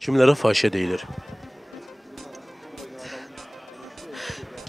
Kimlərə fahişə deyilir?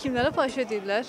Kimlərə fahişə deyirlər?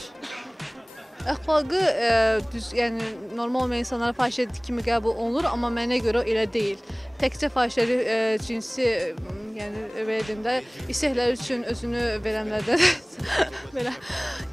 Əxlaqı e, düz, yəni normal olmayan insanlara fahişə kimi qəbul olunur, amma mənə görə elə deyil. Təkcə fahişəli e, cinsi yəni belə deyim də istəkləri üçün özünü verənlərdən belə.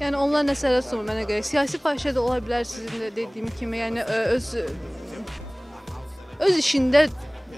Yəni onlar nəzərə tutulur mənə görə. Siyasi fahişə də ola bilər sizin də dediyim kimi, yəni öz öz işində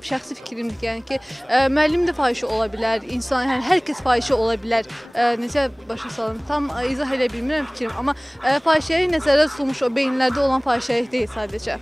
şəxsi fikrimdir. Yəni ki, ə, müəllim də fahişə ola bilər, insan, yəni hər kəs fahişə ola bilər. Ə, necə başa salım? Tam ə, izah edə bilmirəm fikrim, amma ə, fahişəlik nəzərdə tutulmuş o beyinlərdə olan fahişəlik deyil sadəcə.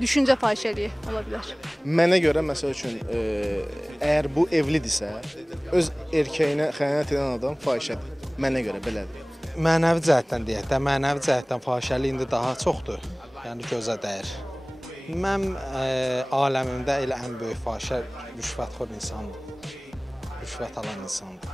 Düşüncə fahişəliyi ola bilər. Mənə görə məsəl üçün e, əgər bu evlidirsə, öz erkəyinə xəyanət edən adam fahişədir. Mənə görə belədir. Mənəvi cəhətdən deyək də, mənəvi cəhətdən fahişəlik indi daha çoxdur. Yəni gözə dəyir. Mən ə, aləmimdə elə ən böyük fahişə rüşvətxor insandır. Rüşvət alan insandır.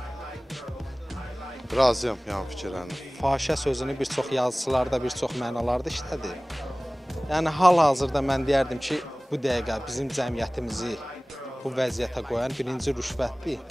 Razıyam yəni fikirlərinə. Fahişə sözünü bir çox yazıçılarda, bir çox mənalarda işlədir. Yəni hal-hazırda mən deyərdim ki, bu dəqiqə bizim cəmiyyətimizi bu vəziyyətə qoyan birinci rüşvətdir.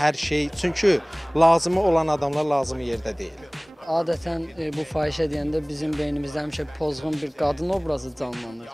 Hər şey, çünki lazımı olan adamlar lazımı yerdə deyil. Adətən e, bu fahişə deyəndə bizim beynimizdə həmişə pozğun bir qadın obrazı canlanır.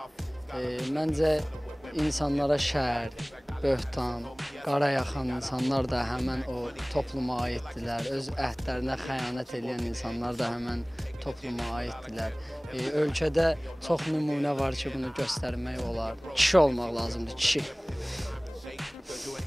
E, məncə insanlara şər, böhtan, qara yaxan insanlar da həmən o topluma aiddirlər. Öz əhdlərinə xəyanət edən insanlar da həmən topluma aiddirlər. E, ölkədə çox nümunə var ki, bunu göstərmək olar. Kişi olmaq lazımdır, kişi.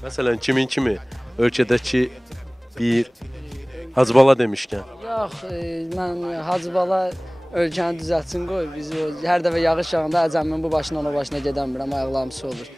Məsələn, kimin kimi ölkədəki bir Hacbala demişkən. Yox, e, mən Hacıbala ölkəni düzəltsin qoy. Biz hər dəfə yağış yağanda əcəmin bu başından o başına gedən bilirəm, ayaqlarım su olur.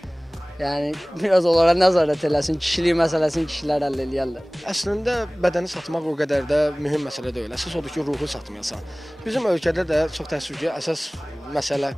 Yəni biraz onlara nəzarət eləsin, kişilik məsələsini kişilər həll eləyərlər. Əslində bədəni satmaq o qədər də mühüm məsələ deyil. Əsas odur ki, ruhu satmayasan. Bizim ölkədə də çox təəssüf ki, əsas məsələ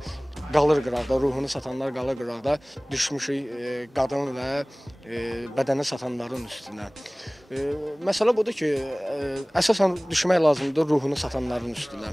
qalır qıraqda, ruhunu satanlar qalır qıraqda, düşmüşük e, qadın və e, bədəni satanların üstünə. E, məsələ budur ki, e, əsasən düşmək lazımdır ruhunu satanların üstünə.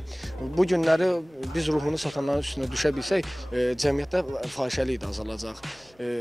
Bu günləri biz ruhunu satanların üstünə düşə bilsək, e, cəmiyyətdə fahişəlik də azalacaq. E,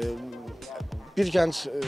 bir gənc e,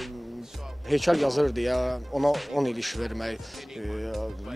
heykəl yazır deyə ona 10 il iş vermək, e,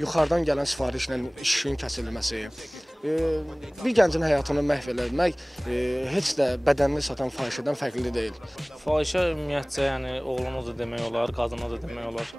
yuxarıdan gələn sifarişlə işin kəsilməsi, bir gəncin həyatını məhv eləmək heç də bədənini satan fahişədən fərqli deyil. Fahişə ümumiyyətcə, yəni oğlana da demək olar, qadına da demək olar.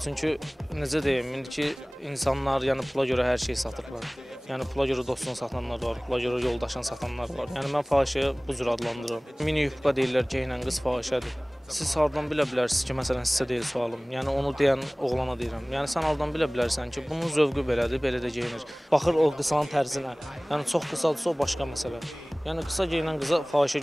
Çünki necə deyim, indiki insanlar yəni pula görə hər şeyi satırlar. Yəni pula görə dostunu satanlar var, pula görə yoldaşını satanlar var. Yəni mən fahişəyə bu cür adlandırıram. Mini yubka deyirlər ki, eynən qız fahişədir. Siz hardan bilə bilərsiniz ki, məsələn sizə deyil sualım. Yəni onu deyən oğlana deyirəm. Yəni sən hardan bilə bilərsən ki, bunun zövqü belədir, belə də geyinir. Baxır o qısanın tərzinə. Yəni çox qısadırsa o başqa məsələ. Yəni qısa geyinən qıza fahişə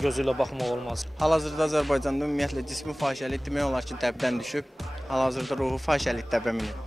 gözü ilə baxmaq olmaz. Hal-hazırda Azərbaycanda ümumiyyətlə cismi fahişəlik demək olar ki, dəbdən düşüb. Hal-hazırda ruhu fahişəlik dəbə minib.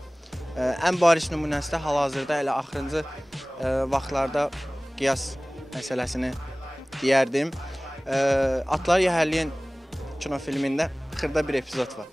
Ən bariz nümunəsi də hal-hazırda elə axırıncı vaxtlarda qiyas məsələsini deyərdim. Ə, Atları yəhərləyən kinofilmində xırda bir epizod var.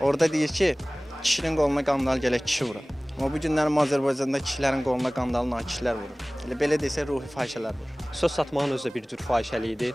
Orada deyir ki, kişinin qoluna qandal gələ kişi vurur. Amma bu günlərim Azərbaycanda kişilərin qoluna qandalı nakişlər vurur. Elə belə desə ruhi fahişələr vurur. Söz satmağın özü də bir cür fahişəlikdir.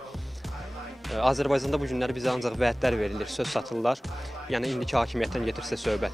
Azərbaycanda bu günləri bizə ancaq vədlər verilir, söz satırlar. Yəni indiki hakimiyyətdən getirsə söhbət.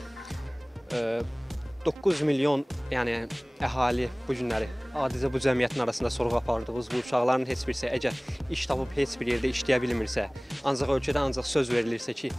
Ə, 9 milyon, yəni əhali bu günləri adicə bu cəmiyyətin arasında sorğu apardığımız bu uşaqların heç birisi əgər iş tapıb heç bir yerdə işləyə bilmirsə, ancaq ölkədə ancaq söz verilirsə ki,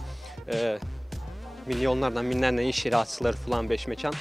ə, milyonlarla, minlərlə iş yeri açılır filan beş məkan.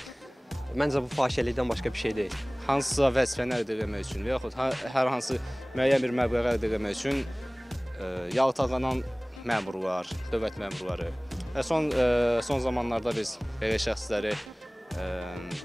Məncə bu fahişəlikdən başqa bir şey deyil. hansısa vəzifəni əldə etmək üçün, yaxud hər, hansı müəyyən bir məbləğ əldə etmək üçün ə, yaltaqlanan məmurlar, dövlət məmurları və son ə, son zamanlarda biz belə şəxsləri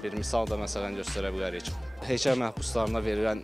bir misal da məsələn göstərə bilərik. Heykəl məhbuslarına verilən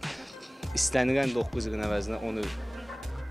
istənilən 9 ilin əvəzinə onu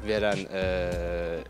verən, ə,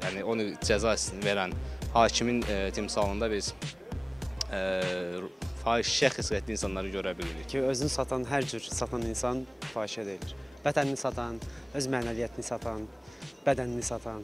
yəni onu cəza verən hakimin ə, timsalında biz ə, fahişə xislətli insanları görə bilirik. ki, özünü satan hər cür satan insan fahişə deyilir. Vətənini satan, öz mənəviyyətini satan, bədənini satan.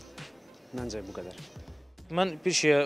Məncə bu qədər. Mən bir şeyə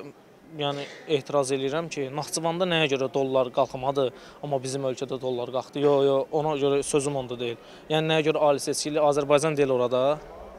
yəni etiraz eləyirəm ki, Naxçıvanda nəyə görə dollar qalxmadı, amma bizim ölkədə dollar qalxdı. Yox, yox, ona görə sözüm onda deyil. Yəni nəyə görə ali seçkilik Azərbaycan deyil orada.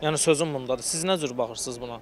Yəni sözüm bundadır. Siz nə cür baxırsınız buna?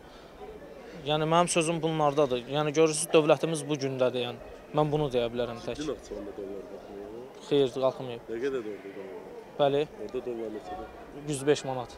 Yəni mənim sözüm bunlardadır. Yəni görürsüz dövlətimiz bu gündədir, yəni. Mən bunu deyə bilərəm tək. Dün akşamında dolar bakmıyor. Xeyr, qalxmayıb. Ne kadar orada dolar? Bəli, Orada dolar mesela. 105 manat.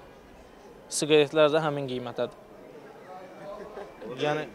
Siqaretlər də həmin qiymətədir. Yəni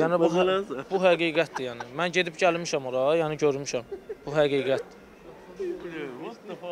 Yəni bu Bakalım. bu həqiqətdir yəni. Mən gedib gəlmişəm ora, yəni görmüşəm. Bu həqiqətdir.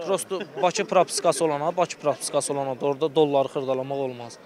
Prosto Bakı propiskası olana, Bakı propiskası olana da orada dolları xırdalamaq olmaz.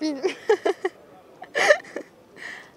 Bilmiyorum.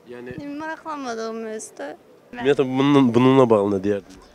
Yani Maraqlanmadığım mövzuda Ümumiyyətlə bunun, bununla bağlı nə deyərdiniz?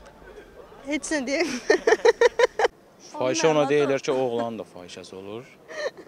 heç nə deyim. Fahişə ona deyilir ki, oğlanın da fahişəsi olur.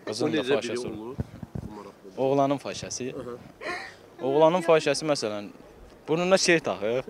Qızın da fahişəsi olur. Oğlanın fahişəsi. Oğlanın fahişəsi məsələn burnuna şey taxıb,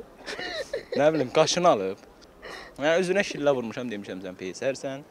nə bilim, qaşını alıb. Yəni üzünə şillə vurmuşam demişəm sən peysərsən.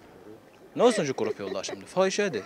Nə olsun ki, qrup yoldaşımdır. Fahişədir.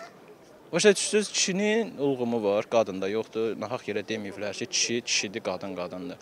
Başa düşürsüz, kişinin ulğumu var, qadında yoxdur. Nahaq yerə deməyiblər ki, kişi kişidir, qadın qadındır.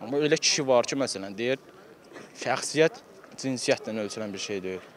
Amma elə kişi var ki, məsələn, deyir, şəxsiyyət cinsiyyətlə ölçülən bir şey deyil.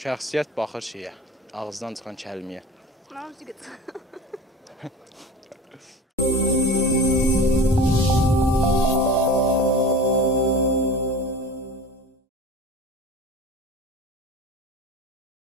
Şəxsiyyət baxır şeyə, ağızdan çıxan kəlməyə. Nə olacaq?